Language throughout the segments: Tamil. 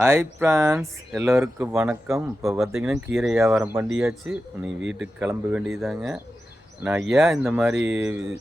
ஹாய் ஃப்ரான்ஸ் எல்லோருக்கும் வணக்கம். இப்போ பார்த்தீங்கன்னா கீரை வியாபாரம் பண்ணியாச்சு. நீ வீட்டுக்கு கிளம்ப வேண்டியதாங்க நான் ஏன் இந்த மாதிரி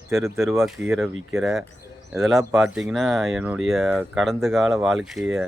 தெரு தெருவாக கீரை விற்கிற இதெல்லாம் பார்த்தீங்கன்னா என்னுடைய கடந்த கால வாழ்க்கையை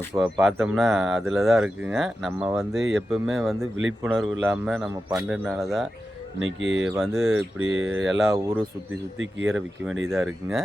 இப்போ பார்த்தோம்னா அதில் தான் இருக்குங்க. நம்ம வந்து எப்பவுமே வந்து விழிப்புணர்வு இல்லாமல் நம்ம பண்ணுறதுனால தான் இன்றைக்கி வந்து இப்படி எல்லா ஊரும் சுற்றி சுற்றி கீரை விற்க வேண்டியதாக இருக்குங்க.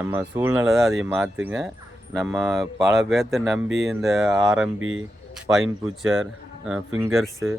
நம்ம சூழ்நிலை தான் அதை மாற்றுங்க நம்ம பல பேர்த்த நம்பி இந்த ஆர்எம்பி ஃபைன் பூச்சர் ஃபிங்கர்ஸு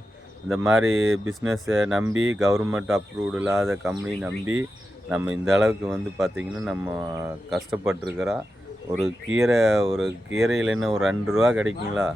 இந்த மாதிரி பிஸ்னஸை நம்பி கவர்மெண்ட் அப்ரூவ்டு இல்லாத கம்பெனி நம்பி நம்ம இந்த அளவுக்கு வந்து பார்த்திங்கன்னா நம்ம கஷ்டப்பட்டுருக்கிறோம் ஒரு கீரை ஒரு கீரையில் என்ன ஒரு ரெண்டு ரூபா கிடைக்குங்களா?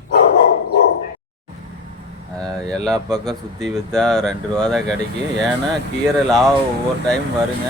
எல்லா பக்கம் சுற்றி விற்றா ரெண்டு ரூபா தான் கிடைக்கும். ஏன்னா கீரை லாபம் ஒவ்வொரு டைம் வருங்க.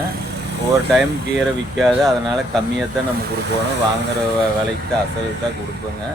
ஒவ்வொரு டைம் கீரை விற்காது அதனால் கம்மியாக தான் நம்ம கொடுக்கணும். வாங்குகிற விலைக்கு தான் அசலுக்கு தான் கொடுப்போங்க.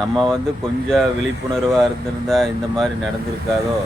நம்ம வந்து கொஞ்சம் விழிப்புணர்வாக இருந்திருந்தால் இந்த மாதிரி நடந்திருக்காதோ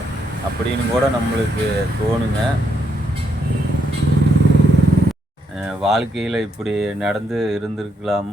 அப்படின்னு கூட நம்மளுக்கு தோணுங்க. வாழ்க்கையில் இப்படி நடந்து இருந்திருக்கலாம்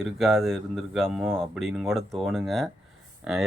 இருக்காது இருந்திருக்காமோ அப்படின்னு கூட தோணுங்க.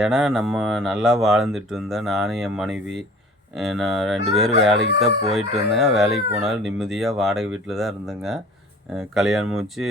ஏன்னா நம்ம நல்லா வாழ்ந்துட்டு இருந்தேன். நானும் என் மனைவி நான் ரெண்டு பேரும் வேலைக்கு தான் போயிட்டு இருந்தேங்க வேலைக்கு போனாலும் நிம்மதியாக வாடகை வீட்டில் தான் இருந்தேங்க. கல்யாணம் முடிச்சு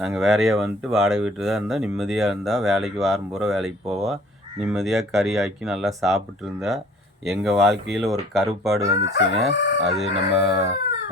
நாங்கள் வேறையாக வந்துட்டு வாடகை வீட்டில் தான் இருந்தோம். நிம்மதியாக இருந்தால் வேலைக்கு வாரம் பூரா வேலைக்கு போவோம் நிம்மதியாக கறி ஆக்கி நல்லா சாப்பிட்டு இருந்தேன் எங்கள் வாழ்க்கையில் ஒரு கருப்பாடு வந்துச்சுங்க. அது நம்ம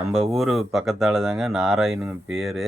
நம்ம ஊர் பக்கத்தால் தாங்க நாராயணுங்க பேர்.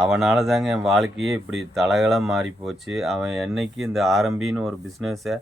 அவனால் தாங்க என் வாழ்க்கையே இப்படி தலைகளாக மாறி போச்சு அவன் என்னைக்கு இந்த ஆரம்பின்னு ஒரு பிஸ்னஸை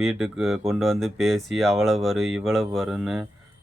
வீட்டுக்கு கொண்டு வந்து பேசி அவ்வளோ வரும் இவ்வளோ வரும்னு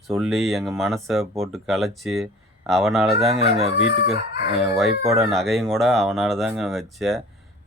சொல்லி எங்கள் மனசை போட்டு கலைச்சி அவனால் தாங்க எங்கள் வீட்டுக்கு ஒய்ஃபோட நகையும் கூட அவனால் தாங்க வச்சேன்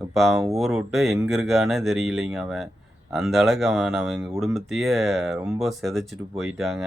இப்போ அவன் ஊர் விட்டு எங்கே இருக்கானே தெரியலைங்க அவன். அந்த அளவுக்கு அவன் நம்ம எங்கள் குடும்பத்தையே ரொம்ப சிதைச்சிட்டு போயிட்டாங்க.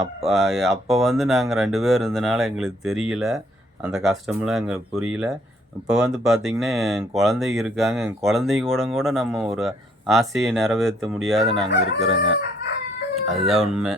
அப்போ அப்போ வந்து நாங்கள் ரெண்டு பேர் இருந்தனால எங்களுக்கு தெரியல. அந்த கஷ்டம்லாம் எங்களுக்கு புரியல. இப்போ வந்து பார்த்திங்கன்னா என் குழந்தைங்க இருக்காங்க. என் குழந்தைங்க கூட கூட நம்ம ஒரு ஆசையை நிறைவேற்ற முடியாத நாங்கள் இருக்கிறோங்க. அதுதான் உண்மை.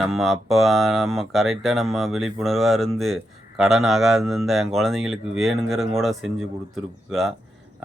நம்ம அப்போ நம்ம கரெக்டாக நம்ம விழிப்புணர்வாக இருந்து கடன் ஆகாது இருந்தால் என் குழந்தைங்களுக்கு வேணுங்கிறது கூட செஞ்சு கொடுத்துருக்கா.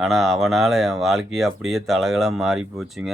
ஆனால் அவனால் என் வாழ்க்கையை அப்படியே தலைகளாக மாறி போச்சுங்க.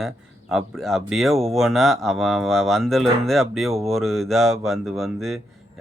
அப்படி அப்படியே ஒவ்வொன்றா அவன் வந்ததுலேருந்து அப்படியே ஒவ்வொரு இதாக வந்து வந்து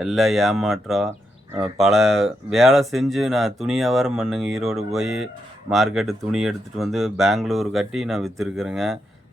எல்லாம் ஏமாற்றம். பல வேலை செஞ்சு நான் துணி வியாபாரம் பண்ணுங்க. ஈரோடு போய் மார்க்கெட்டு துணி எடுத்துகிட்டு வந்து பெங்களூர் கட்டி நான் விற்றுருக்குறேங்க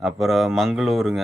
அப்புறம் மங்களூருங்க.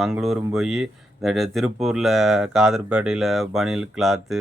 மங்களூரும் போய் இந்த திருப்பூரில் காதர்பேட்டையில் பனியல் கிளாத்து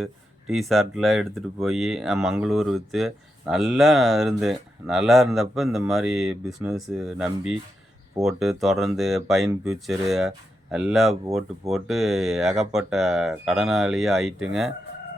ஷர்ட்டில் எடுத்துகிட்டு போய் மங்களூர் விற்று நல்லா இருந்தேன். நல்லா இருந்தப்போ இந்த மாதிரி பிஸ்னஸ்ஸு நம்பி போட்டு தொடர்ந்து பைன் ஃபியூச்சரு எல்லாம் போட்டு போட்டு ஏகப்பட்ட கடனாளியே ஆயிட்டுங்க.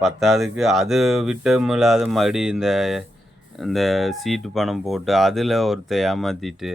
பத்தாவதுக்கு அது விட்டும் இல்லாத மறுபடி இந்த இந்த சீட்டு பணம் போட்டு அதில் ஒருத்த ஏமாற்றிட்டு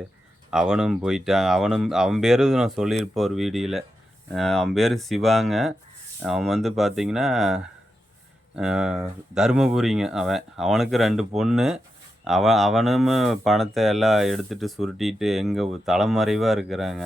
அவனும் போயிட்டான். அவனும் அவன் பேர் நான் சொல்லியிருப்போம் ஒரு வீடியோவில் அவன் பேர் சிவாங்க. அவன் வந்து பார்த்திங்கன்னா தருமபுரிங்க அவன். அவனுக்கு ரெண்டு பொண்ணு. அவன் அவனும் பணத்தை எல்லாம் எடுத்துகிட்டு சுருட்டிட்டு எங்கே தலைமறைவாக இருக்கிறாங்க.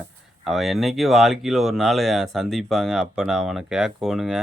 அவன் என்றைக்கு வாழ்க்கையில் ஒரு நாள் சந்திப்பாங்க. அப்போ நான் அவனை கேட்கணுங்க.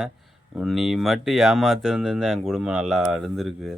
நீ மட்டும் ஏமாத்திருந்திருந்தா என் குடும்பம் நல்லா இருந்திருக்கு.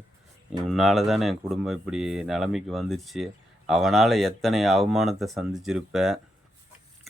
உன்னால் தானே என் குடும்பம் இப்படி நிலமைக்கு வந்துச்சு. அவனால் எத்தனை அவமானத்தை சந்திச்சிருப்பேன்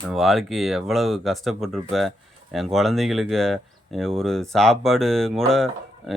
என் வாழ்க்கை எவ்வளவு கஷ்டப்பட்டிருப்பேன் என் குழந்தைங்களுக்கு ஒரு சாப்பாடு கூட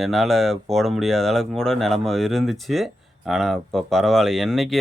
என்னால் போட முடியாத அளவுக்கு கூட நிலமை இருந்துச்சு. ஆனால் இப்போ பரவாயில்ல. என்றைக்கு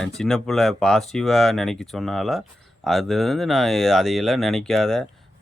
என் சின்ன பிள்ளை பாசிட்டிவாக நினைக்க சொன்னாலும் அதுலேருந்து நான் அதையெல்லாம் நினைக்காத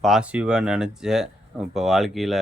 பாசிட்டிவாக நினச்சேன். இப்போ வாழ்க்கையில்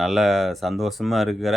நல்ல சந்தோஷமாக இருக்கிற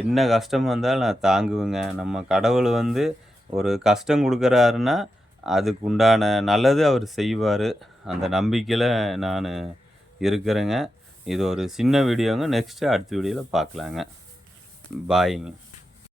என்ன கஷ்டம் வந்தாலும் நான் தாங்குவேங்க. நம்ம கடவுள் வந்து ஒரு கஷ்டம் கொடுக்குறாருன்னா அதுக்கு உண்டான நல்லது அவர் செய்வார். அந்த நம்பிக்கையில் நான் இருக்கிறேங்க. இது ஒரு சின்ன வீடியோங்க. நெக்ஸ்ட்டு அடுத்த வீடியோவில் பார்க்கலாங்க பாய்ங்க